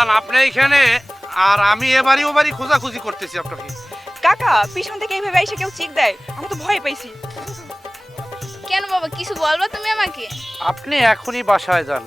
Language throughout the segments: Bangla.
এইখানে আর আমি এবারই ওবারই খোঁজাখুঁজি করতেছি আপনাকে। কাকা পিছন থেকে এইভাবে এসে কেউ চিক দেয়? আমি তো ভয় পাইছি। কেন বাবা কিছু বলবা তুমি আমাকে? আপনি এখনই বাসায় যান।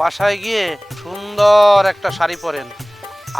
বাসায় গিয়ে সুন্দর একটা শাড়ি পরেন।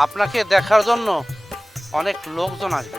আপনাকে দেখার জন্য অনেক লোকজন আসবে।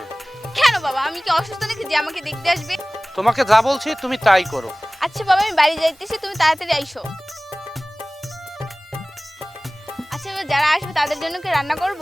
কেন বাবা আমি কি অসুস্থ নাকি যে আমাকে দেখতে আসবে? তোমাকে যা বলছি তুমি তাই করো। আচ্ছা বাবা আমি বাড়ি যাইতেছি তুমি তাড়াতাড়ি আইসো। যারা আসবে তাদের জন্য কি রান্না করব?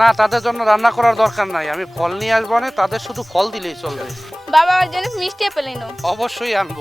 না তাদের জন্য রান্না করার দরকার নাই। আমি ফল নিয়ে আসব না তাদের শুধু ফল দিলেই চলবে। বাবা আমার জন্য মিষ্টি পেলে নো অবশ্যই আনব।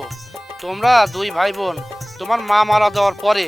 তোমরা দুই ভাই বোন তোমার মা মারা যাওয়ার পরে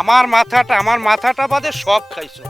আমার মাথাটা আমার মাথাটা বাদে সব খাইছো।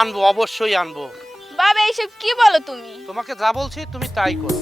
আনব অবশ্যই আনব। বাবা এইসব কি বলো তুমি? তোমাকে যা বলছি তুমি তাই করো।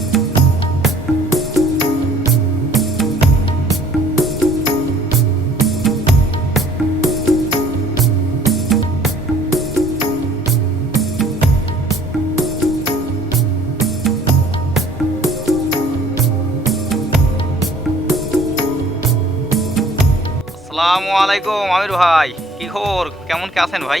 আলাইকুম আমির ভাই কি খবর? কেমন কে আছেন ভাই?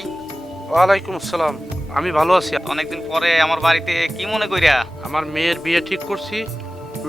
ওয়ালাইকুম আসসালাম আমি ভালো আছি। অনেকদিন পরে আমার বাড়িতে কি মনে কইরা? আমার মেয়ের বিয়ে ঠিক করছি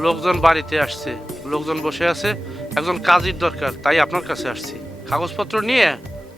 লোকজন বাড়িতে আসছে লোকজন বসে আছে একজন কাজীর দরকার তাই আপনার কাছে আসছি। কাগজপত্র নিয়ে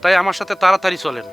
তাই আমার সাথে তাড়াতাড়ি চলেন।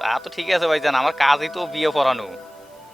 তা তো ঠিক আছে ভাইজান আমার কাজই তো বিয়ে পড়ানো।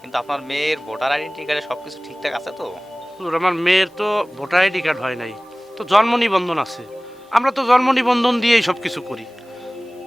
কিন্তু আপনার মেয়ের ভোটার আইডেন্টি কার্ডে সব কিছু ঠিকঠাক আছে তো? আমার মেয়ের তো ভোটার আইডি কার্ড হয় নাই তো জন্ম নিবন্ধন আছে। আমরা তো জন্ম নিবন্ধন দিয়েই সব কিছু করি।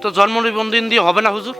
তো জন্ম নিবন্ধন দিয়ে হবে না হুজুর?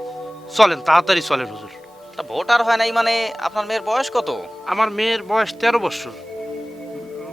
চলেন তাড়াতাড়ি চলেন হুজুর। তা ভোটার হয় নাই মানে আপনার মেয়ের বয়স কত? আমার মেয়ের বয়স তেরো বছর।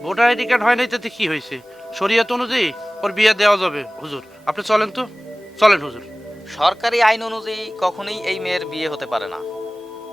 ভোটার আইডি কার্ড হয় নাই তাতে কি হয়েছে? শরীয়ত অনুযায়ী ওর বিয়ে দেওয়া যাবে হুজুর। আপনি চলেন তো। চলেন হুজুর। সরকারি আইন অনুযায়ী কখনোই এই মেয়ের বিয়ে হতে পারে না।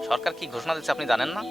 সরকার কি ঘোষণা দিচ্ছে আপনি জানেন না?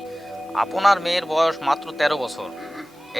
আপনার মেয়ের বয়স মাত্র তেরো বছর।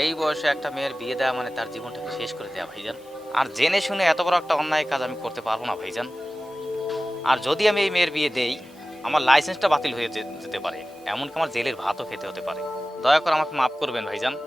এই বয়সে একটা মেয়ের বিয়ে দেওয়া মানে তার জীবনটাকে শেষ করে দেওয়া ভাইজান। আর জেনে শুনে এত বড় একটা অন্যায় কাজ আমি করতে পারব না, ভাইজান। আর যদি আমি এই মেয়ের বিয়ে দেই, আমার লাইসেন্সটা বাতিল হয়ে যেতে পারে। এমনকি আমার জেলের ভাতও খেতে হতে পারে। দয়া করে আমাকে মাফ করবেন, ভাইজান।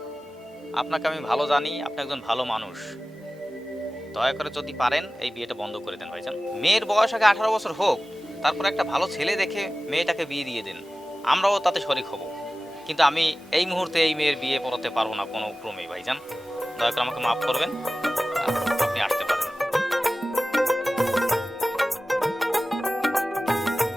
আপনাকে আমি ভালো জানি, আপনি একজন ভালো মানুষ। দয়া করে যদি পারেন, এই বিয়েটা বন্ধ করে দেন, ভাইজান। মেয়ের বয়স আগে আঠারো বছর হোক, তারপর একটা ভালো ছেলে দেখে মেয়েটাকে বিয়ে দিয়ে দেন। আমরাও তাতে শরিক হব। কিন্তু আমি এই মুহূর্তে এই মেয়ের বিয়ে পড়াতে পারব না কোনো ক্রমেই, ভাইজান। দয়া করে আমাকে মাফ করবেন। আপনি আসতে পারেন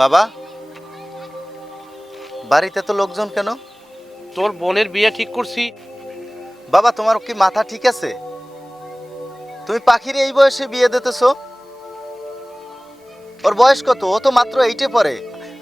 বাবা বাড়িতে তো লোকজন কেন? তোর বোনের বিয়ে ঠিক করছি। বাবা তোমার কি মাথা ঠিক আছে? তুমি পাখির এই বয়সে বিয়ে দিতেছো? ওর বয়স কত? ও তো মাত্র এইটে পড়ে।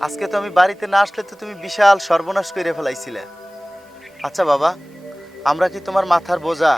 আজকে তো আমি বাড়িতে না আসলে তো তুমি বিশাল সর্বনাশ করে ফেলাইছিলে। আচ্ছা বাবা আমরা কি তোমার মাথার বোঝা?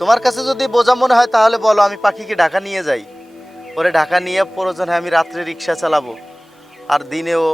তোমার কাছে যদি বোঝা মনে হয় তাহলে বলো আমি পাখিকে ঢাকা নিয়ে যাই। ওরে ঢাকা নিয়ে প্রয়োজন হয় আমি রাত্রে রিক্সা চালাবো। আর দিনে ও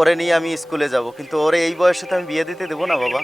ওরে নিয়ে আমি স্কুলে যাব। কিন্তু ওরে এই বয়সে তো আমি বিয়ে দিতে দেবো না, বাবা।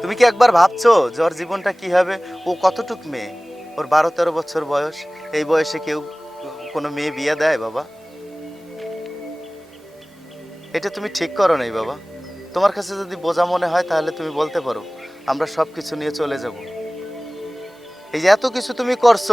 তুমি কি একবার ভাবছ যে ওর জীবনটা কি হবে? ও কতটুক মেয়ে? ওর বারো তেরো বছর বয়স। এই বয়সে কেউ কোনো মেয়ে বিয়ে দেয়, বাবা? এটা তুমি ঠিক করো নাই, বাবা। তোমার কাছে যদি বোঝা মনে হয়, তাহলে তুমি বলতে পারো। আমরা সব কিছু নিয়ে চলে যাব। এই যে এত কিছু তুমি করছ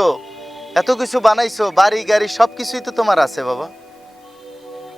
এত কিছু বানাইছো, বাড়ি, গাড়ি সব কিছুই তো তোমার আছে বাবা।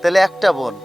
তাহলে একটা বোন,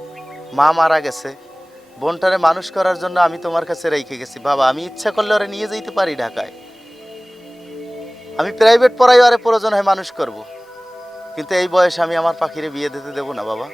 মা মারা গেছে, বোনটারে মানুষ করার জন্য আমি তোমার কাছে রেখে গেছি। বাবা, আমি ইচ্ছা করলে ওরা নিয়ে যেতে পারি ঢাকায়। আমি প্রাইভেট পড়াই আরে প্রয়োজন হয় মানুষ করব। কিন্তু এই বয়সে আমি আমার পাখিরে বিয়ে দিতে দেবো না বাবা।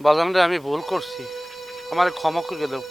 বাজানরে, আমি ভুল করছি। আমার ক্ষমা করে দেব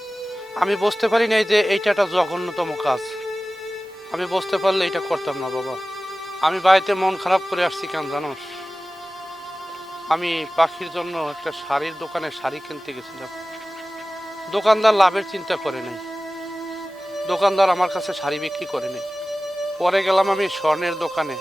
আমি বুঝতে পারি নাই যে এইটা একটা জঘন্যতম কাজ। আমি বসতে পারলে এটা করতাম না, বাবা। আমি বাড়িতে মন খারাপ করে আসছি কেন জানোস? আমি পাখির জন্য একটা শাড়ির দোকানে শাড়ি কিনতে গেছিলাম। দোকানদার লাভের চিন্তা করে নাই। দোকানদার আমার কাছে শাড়ি বিক্রি করে নেই। পরে গেলাম আমি স্বর্ণের দোকানে।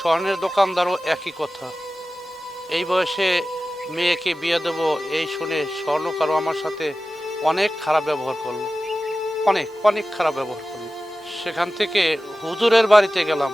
স্বর্ণের দোকানদারও একই কথা। এই বয়সে মেয়েকে বিয়ে দেবো এই শুনে স্বর্ণকারও আমার সাথে অনেক খারাপ ব্যবহার করল। অনেক অনেক খারাপ ব্যবহার করল। সেখান থেকে হুজুরের বাড়িতে গেলাম।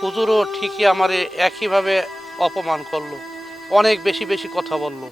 হুজুরও ঠিকই আমারে একইভাবে অপমান করল, অনেক বেশি বেশি কথা বলল।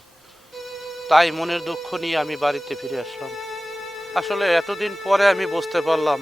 তাই মনের দুঃখ নিয়ে আমি বাড়িতে ফিরে আসলাম। আসলে এতদিন পরে আমি বুঝতে পারলাম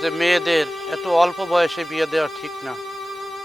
যে মেয়েদের এত অল্প বয়সে বিয়ে দেওয়া ঠিক না।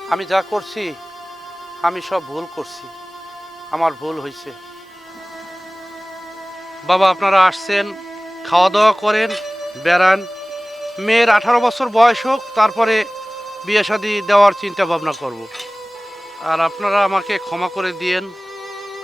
আমি যা করছি, আমি সব ভুল করছি। আমার ভুল হয়েছে বাবা, আপনারা আসছেন খাওয়া দাওয়া করেন, বেড়ান। মেয়ের আঠারো বছর বয়স হোক, তারপরে বিয়ে শাদি দেওয়ার চিন্তা ভাবনা করব। আর আপনারা আমাকে ক্ষমা করে দিয়েন।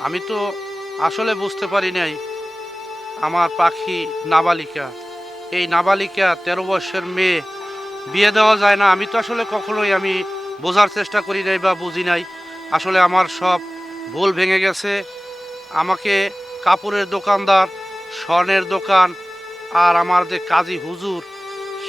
আমি তো আসলে বুঝতে পারি নাই আমার পাখি নাবালিকা। এই নাবালিকা তেরো বছরের মেয়ে, বিয়ে দেওয়া যায় না। আমি তো আসলে কখনোই আমি বোঝার চেষ্টা করি নাই বা বুঝি নাই। আসলে আমার সব ভুল ভেঙে গেছে। আমাকে কাপড়ের দোকানদার, স্বর্ণের দোকান আর আমার যে কাজী হুজুর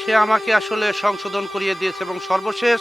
সে আমাকে আসলে সংশোধন করিয়ে দিয়েছে এবং সর্বশেষ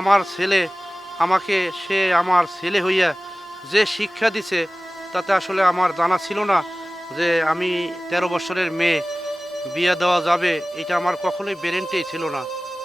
আমার ছেলে আমাকে, সে আমার ছেলে হইয়া যে শিক্ষা দিছে, তাতে আসলে আমার জানা ছিল না যে আমি তেরো বছরের মেয়ে, বিয়ে দেওয়া যাবে, এটা আমার কখনোই বেরেন্টেই ছিল না।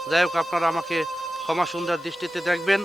যাই হোক, আপনারা আমাকে ক্ষমা সুন্দর দৃষ্টিতে দেখবেন।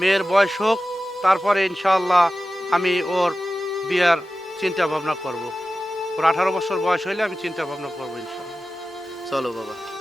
মেয়ের বয়স হোক, তারপরে ইনশাআল্লাহ আমি ওর বিয়ার চিন্তা ভাবনা করব। ওর আঠারো বছর বয়স হইলে আমি চিন্তা ভাবনা করব ইনশাআল্লাহ। চলো বাবা।